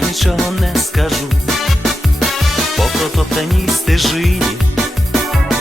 нічого не скажу. По протоптаній стежині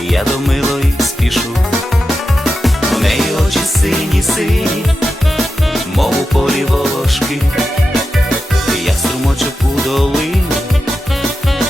я до милої спішу. У неї очі сині, сині, мов у полі волошки. Я струмочок у долині,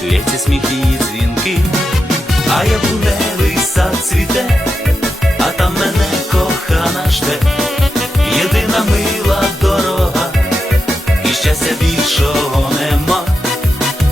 лється сміх її дзвінки, а яблуневий сад цвіте, щастя більшого нема,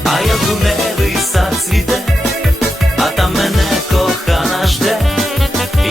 а яблуневий сад цвіте, а там мене кохана жде,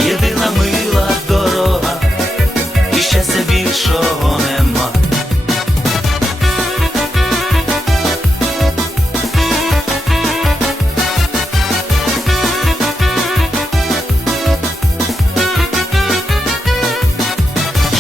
єдина мила дорога, і щастя більшого нема.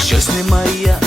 Щось немає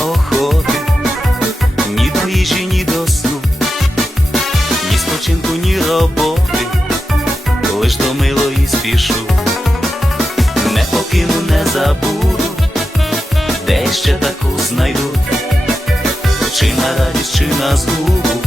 ні спочинку, ні роботи, лиш до милої спішу, не покину, не забуду, де ще таку знайду, чи на радість, чи на згубу,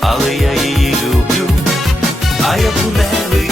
але я її люблю, а яблуневий не цвіте,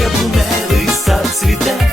як луневий сад цвіте.